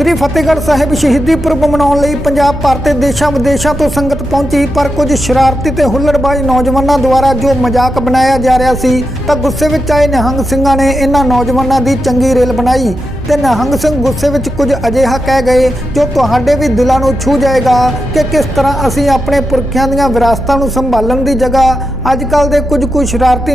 ਸ੍ਰੀ ਫਤਿਹਗੜ੍ਹ ਸਾਹਿਬ ਸ਼ਹੀਦੀ ਪੁਰਬ ਮਨਾਉਣ ਲਈ ਪੰਜਾਬ ਭਰ ਤੇ ਦੇਸ਼ਾਂ ਵਿਦੇਸ਼ਾਂ ਤੋਂ ਸੰਗਤ ਪਹੁੰਚੀ, ਪਰ ਕੁਝ ਸ਼ਰਾਰਤੀ ਤੇ ਹੁੱਲੜਬਾਜ਼ ਨੌਜਵਾਨਾਂ ਦੁਆਰਾ ਜੋ ਮਜ਼ਾਕ ਬਣਾਇਆ ਜਾ ਰਿਹਾ ਸੀ ਤਾਂ ਗੁੱਸੇ ਵਿੱਚ ਆਏ ਨਿਹੰਗ ਸਿੰਘਾਂ ਨੇ ਇਹਨਾਂ ਨੌਜਵਾਨਾਂ ਦੀ ਚੰਗੀ ਰੇਲ ਬਣਾਈ ਤੇ ਨਿਹੰਗ ਸਿੰਘ ਗੁੱਸੇ ਵਿੱਚ ਕੁਝ ਅਜਿਹਾ ਕਹਿ ਗਏ ਜੋ ਤੁਹਾਡੇ ਵੀ ਦਿਲਾਂ ਨੂੰ ਛੂ ਜਾਏਗਾ ਕਿ ਕਿਸ ਤਰ੍ਹਾਂ ਅਸੀਂ ਆਪਣੇ ਪੁਰਖਿਆਂ ਦੀਆਂ ਵਿਰਾਸਤਾਂ ਨੂੰ ਸੰਭਾਲਣ ਦੀ ਜਗ੍ਹਾ ਅੱਜ ਕੱਲ ਦੇ ਕੁਝ ਕੁ ਸ਼ਰਾਰਤੀ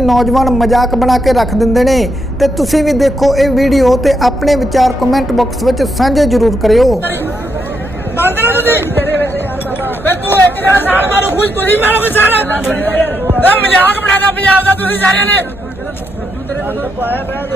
ਨੌਜਵਾਨ ਮਜ਼ਾਕ ਬਣਾ ਕੇ ਰੱਖ ਦਿੰਦੇ ਨੇ। ਤੇ ਤੁਸੀਂ ਵੀ ਦੇਖੋ ਇਹ ਵੀਡੀਓ ਤੇ ਆਪਣੇ ਵਿਚਾਰ ਕਮੈਂਟ ਬਾਕਸ ਵਿੱਚ ਸਾਂਝੇ ਜ਼ਰੂਰ ਕਰਿਓ। ਬੰਦ ਕਰੋ ਤੁਸੀਂ। ਵੇ ਤੂੰ ਇੱਕ ਜਣਾ ਸਾਲ ਮਾਰੂ ਖੁਸ਼ ਤੁਸੀਂ ਮਾਰੋਗੇ ਸਾਲ? ਇਹ ਮਜ਼ਾਕ ਬਣਾਦਾ ਪੰਜਾਬ ਤੁਸੀਂ ਸਾਰਿਆਂ ਨੇ।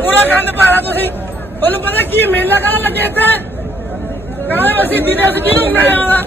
ਪੂਰਾ ਗੰਦ ਪਾਇਆ ਤੁਸੀਂ। ਤੁਹਾਨੂੰ ਪਤਾ ਕੀ ਮੇਲਾ ਕਾਹਦਾ ਲੱਗਿਆ ਇੱਥੇ? ਕਾਹਦੇ ਵਸੀ ਦਿਨੇ ਅਸੀਂ ਕਿਹਨੂੰ ਬਣਾਇਆ ਉਹਦਾ?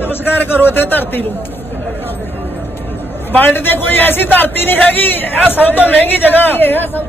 ਨਮਸਕਾਰ ਕਰੋ ਇੱਥੇ ਧਰਤੀ ਨੂੰ। ਵਰਲਡ ਤੇ ਕੋਈ ਐਸੀ ਧਰਤੀ ਨਹੀਂ ਹੈਗੀ, ਇਹ ਸਭ ਤੋਂ ਮਹਿੰਗੀ ਜਗ੍ਹਾ।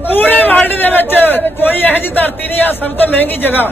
ਪੂਰੇ ਵਰਲਡ ਦੇ ਵਿੱਚ ਕੋਈ ਇਹੋ ਜਿਹੀ ਧਰਤੀ ਨਹੀਂ ਆ ਸਭ ਤੋਂ ਮਹਿੰਗੀ ਜਗ੍ਹਾ।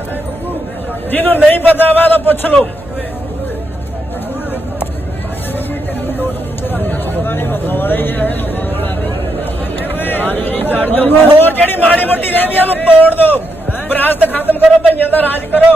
ਜਿਹਨੂੰ ਨਹੀਂ ਪਤਾ ਵਾ ਤਾਂ ਪੁੱਛ ਲਓ। ਹੋਰ ਜਿਹੜੀ ਮਾੜੀ ਮੋਟੀ ਰਹਿੰਦੀ ਆ ਉਹਨੂੰ ਤੋੜ ਦਿਓ ਵਿਰਾਸਤ ਖਤਮ ਕਰੋ ਭਈਆਂ ਦਾ ਰਾਜ ਕਰੋ।